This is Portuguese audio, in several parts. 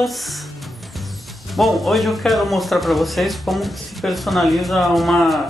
polímeros. Bom, hoje eu quero mostrar para vocês como se personaliza uma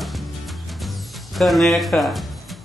caneca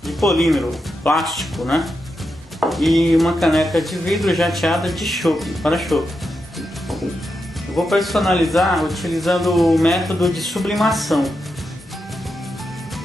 de polímero plástico, né? E uma caneca de vidro jateada de chope, para chope. Eu vou personalizar utilizando o método de sublimação.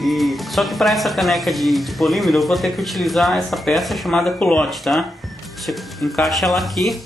E, só que para essa caneca de, de, polímero eu vou ter que utilizar essa peça chamada culotte, tá? Você encaixa ela aqui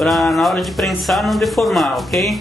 para na hora de prensar não deformar, ok?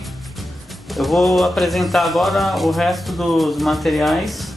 Eu vou apresentar agora o resto dos materiais.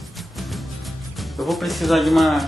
Eu vou precisar de uma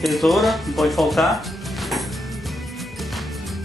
tesoura, não pode faltar.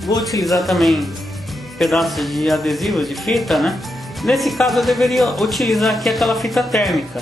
Vou utilizar também pedaços de adesivos de fita, né? Nesse caso eu deveria utilizar aqui aquela fita térmica,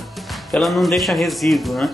que ela não deixa resíduo, né?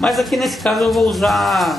Mas aqui nesse caso eu vou usar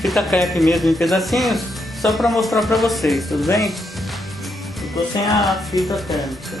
fita crepe mesmo em pedacinhos só para mostrar para vocês, tudo bem? Eu tô sem a fita térmica.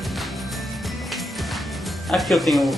Aqui eu tenho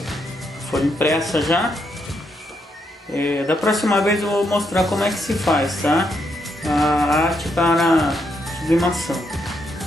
folha impressa já. É, da próxima vez eu vou mostrar como é que se faz, tá? A arte para sublimação.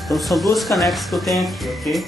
Então são duas canecas que eu tenho aqui, ok?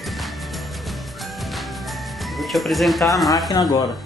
Vou te apresentar a máquina agora.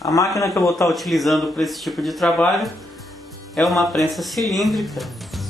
A máquina que eu vou estar utilizando para esse tipo de trabalho é uma prensa cilíndrica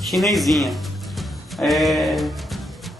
chinesinha. É,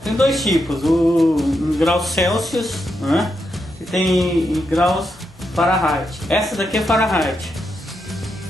tem dois tipos, o em graus Celsius né, e tem em graus Fahrenheit. Essa daqui é Fahrenheit.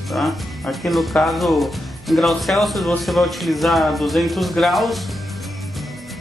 Tá? Aqui no caso, em graus Celsius você vai utilizar 200 graus,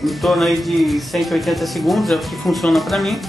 em torno aí de 180 segundos, é o que funciona para mim.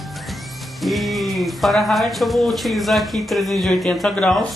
E Fahrenheit eu vou utilizar aqui 380 graus,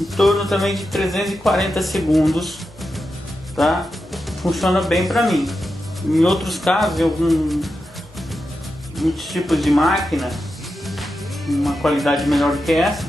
em torno também de 340 segundos, tá? Funciona bem para mim. Em outros casos, em algum, muitos tipos de máquina, uma qualidade melhor do que essa,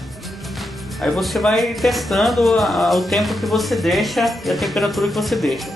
aí você vai testando a, a, o tempo que você deixa e a temperatura que você deixa.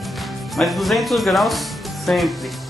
Mas 200 graus sempre.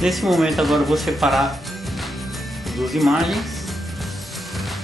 Nesse momento agora eu vou separar duas imagens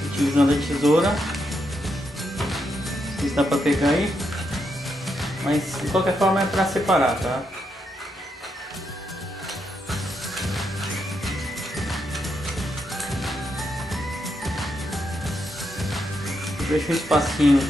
utilizando a tesoura. Não sei se dá para pegar aí, mas de qualquer forma é para separar, tá? Deixa um espacinho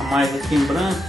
a mais aqui em branco.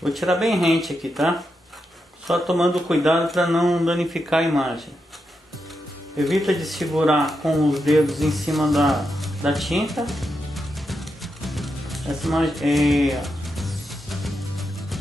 Vou tirar bem rente aqui, tá? Só tomando cuidado para não danificar a imagem. Evita de segurar com os dedos em cima da, da tinta. Essa imagem, é,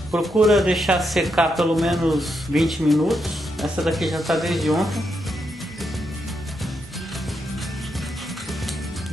procura deixar secar pelo menos 20 minutos. Essa daqui já está desde ontem.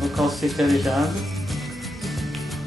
Local seco arejado.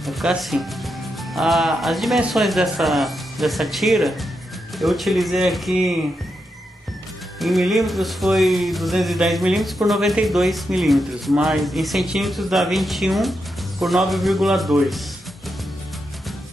Vai ficar assim. Ah, as dimensões dessa, dessa tira eu utilizei aqui em milímetros foi 210 milímetros por 92 milímetros, mas em centímetros dá 21 por 9,2.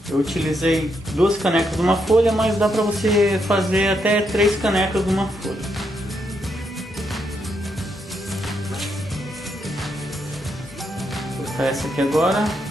Eu utilizei duas canecas numa folha, mas dá para você fazer até três canecas numa folha. Vou essa aqui agora.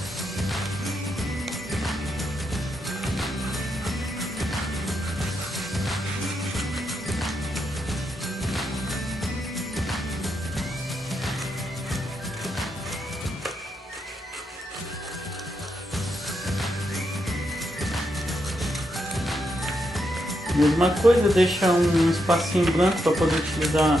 Mesma coisa, deixa um espacinho branco para poder utilizar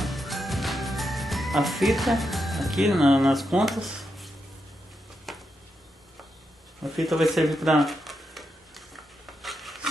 a fita aqui na, nas pontas. A fita vai servir para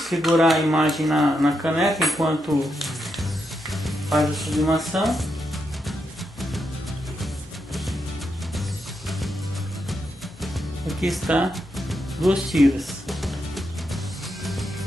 segurar a imagem na, na caneca enquanto faz a sublimação. Aqui está duas tiras.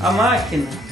A máquina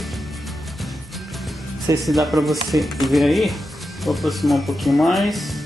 sei se dá para você ver aí. Vou aproximar um pouquinho mais.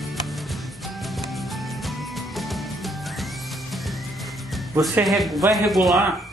Você vai regular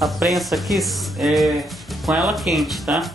a prensa aqui é, com ela quente, tá?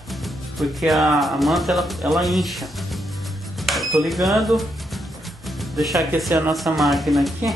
Porque a, a manta ela, ela incha. Eu tô ligando, Vou deixar aquecer a nossa máquina aqui.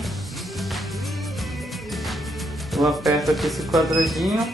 Eu aperto aqui esse quadradinho,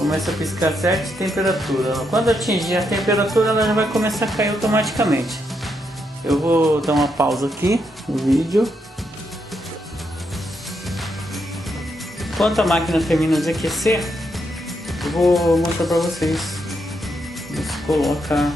começa a piscar certa temperatura. Quando atingir a temperatura, ela já vai começar a cair automaticamente. Eu vou dar uma pausa aqui no vídeo. Enquanto a máquina termina de aquecer, eu vou mostrar para vocês como se coloca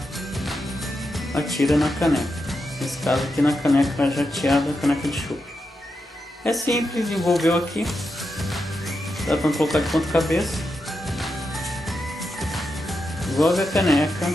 a tira na caneca. Nesse caso aqui na caneca jateada, caneca de chuva. É simples, envolveu aqui. Dá para colocar de ponta cabeça. Envolve a caneca.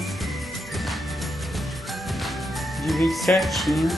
Divide certinho.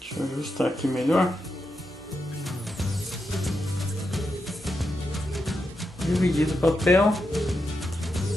Deixa eu ajustar aqui melhor. Dividido o papel.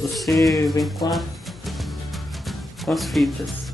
Você vem com, a, com as fitas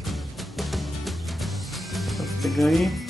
pegar aí.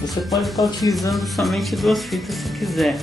Você pode estar utilizando somente duas fitas se quiser.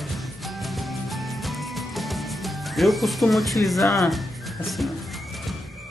Eu costumo utilizar assim.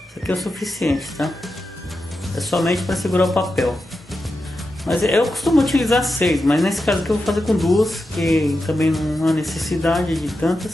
Isso aqui é o suficiente, tá? É somente para segurar o papel. Mas eu costumo utilizar seis, mas nesse caso aqui eu vou fazer com duas, que também não há necessidade de tantas.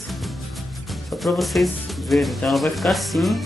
Só para vocês verem. Então ela vai ficar assim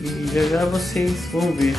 e já já vocês vão ver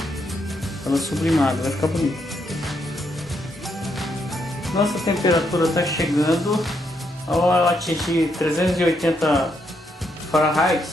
ela sublimada, vai ficar bonito. Nossa temperatura está chegando ao atingir 380 Fahrenheit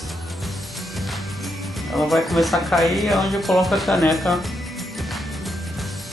ela vai começar a cair é onde eu coloco a caneca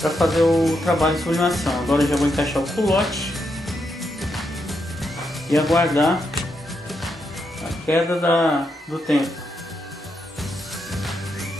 para fazer o trabalho de sublimação. Agora eu já vou encaixar o culote e aguardar a queda da, do tempo.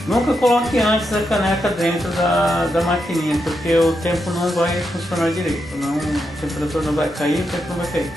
Nunca coloque antes a caneca dentro da, da maquininha, porque o tempo não vai funcionar direito. Não, a temperatura não vai cair, o tempo não vai cair.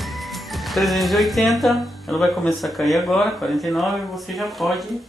380, ela vai começar a cair agora, 49, você já pode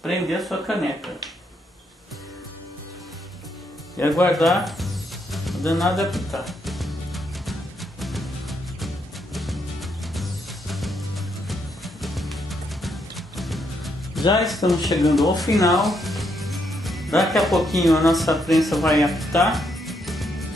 prender a sua caneca. E aguardar o danado apitar. Já estamos chegando ao final. Daqui a pouquinho a nossa prensa vai apitar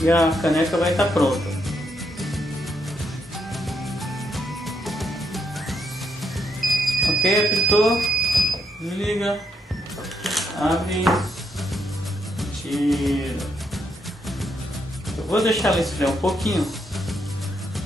e a caneca vai estar pronta. Ok, apitou, desliga, abre, tira. Eu vou deixar ela esfriar um pouquinho.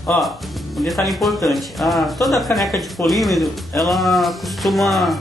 Ó, um detalhe importante, a, toda a caneca de polímero ela costuma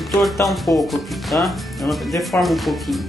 entortar um pouco aqui, tá? Ela deforma um pouquinho.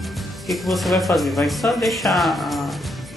O que, que você vai fazer? Vai só deixar a,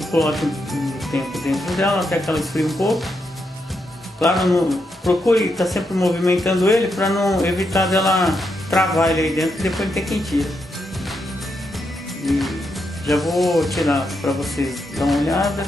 o coloque um, tempo dentro dela até que ela esfrie um pouco. Claro, no, procure estar tá sempre movimentando ele para não evitar dela travar ele aí dentro e depois ter quem tira. E já vou tirar para vocês dar uma olhada.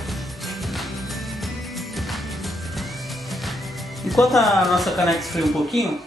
Enquanto a nossa caneca esfria um pouquinho,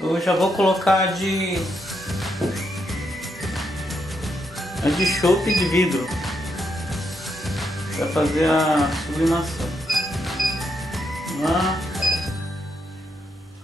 eu já vou colocar de de chope de vidro para fazer a sublimação. Lá,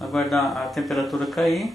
aguardar a temperatura cair.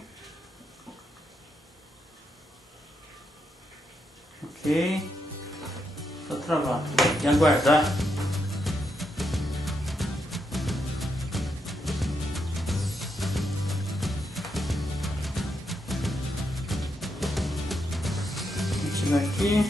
Ok, só travar e aguardar. Aqui.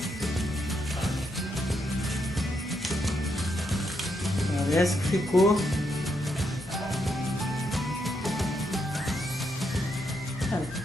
Parece que ficou.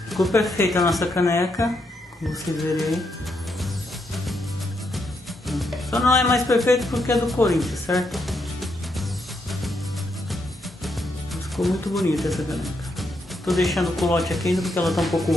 ficou perfeita a nossa caneca, como vocês verem. Só não é mais perfeito porque é do Corinthians, certo? Ficou muito bonita essa caneca. Estou deixando o colote aqui ainda porque ela está um pouco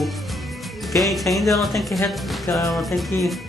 quente ainda ela tem que ela tem que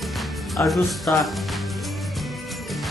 ajustar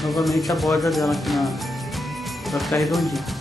novamente a borda dela aqui na para ficar redondinha.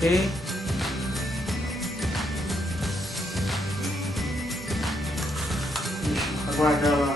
ok? Aguardar ela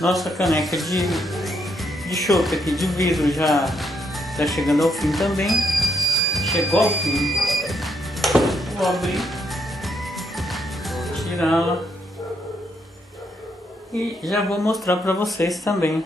Nossa caneca de, de chope aqui de vidro já está chegando ao fim também. Chegou ao fim. Vou abrir, tirá-la e já vou mostrar para vocês também.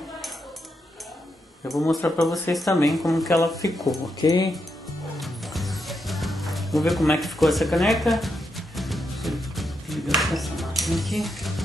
Eu vou mostrar para vocês também como que ela ficou, ok? Vamos ver como é que ficou essa caneca. essa máquina aqui.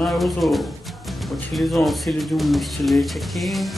Eu uso, utilizo o auxílio de um estilete aqui.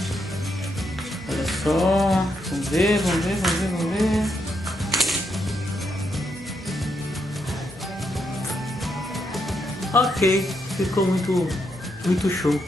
Olha só, vamos ver, vamos ver, vamos ver, vamos ver. Ok, ficou muito, muito show.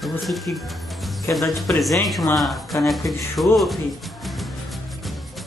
Para você que quer dar de presente uma caneca de chope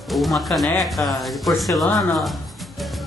ou uma caneca de porcelana,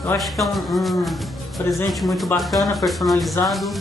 eu acho que é um, um presente muito bacana, personalizado,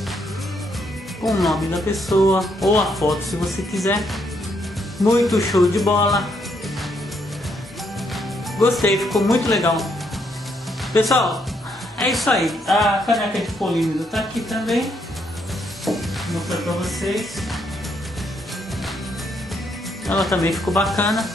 com o nome da pessoa ou a foto se você quiser. Muito show de bola. Gostei, ficou muito legal. Pessoal, é isso aí. A caneca de polímero tá aqui também. Vou mostrar pra vocês. Ela também ficou bacana.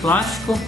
Plástico.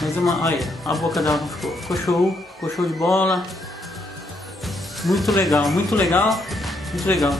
Mais uma, olha, a boca dela ficou, ficou show, ficou show de bola. Muito legal, muito legal, muito legal.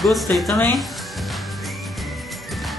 Gostei também.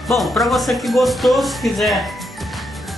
Bom, para você que gostou, se quiser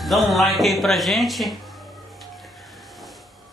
dar um like aí pra gente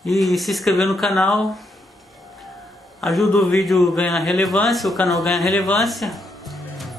e se inscrever no canal. Ajuda o vídeo a ganhar relevância, o canal ganha relevância.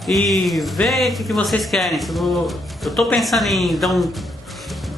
E vê o que, que vocês querem. Eu tô pensando em dar um,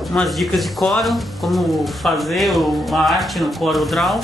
umas dicas de coro, como fazer uma arte no Coro Draw.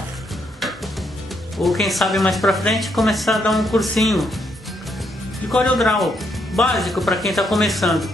Ou quem sabe mais pra frente começar a dar um cursinho de CorelDRAW básico para quem está começando,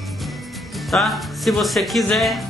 tá? Se você quiser,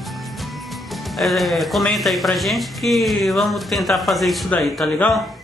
é, comenta aí pra gente que vamos tentar fazer isso daí, tá legal?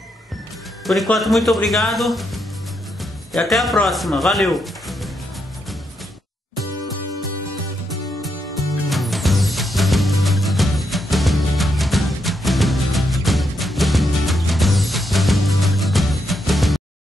Por enquanto, muito obrigado e até a próxima. Valeu!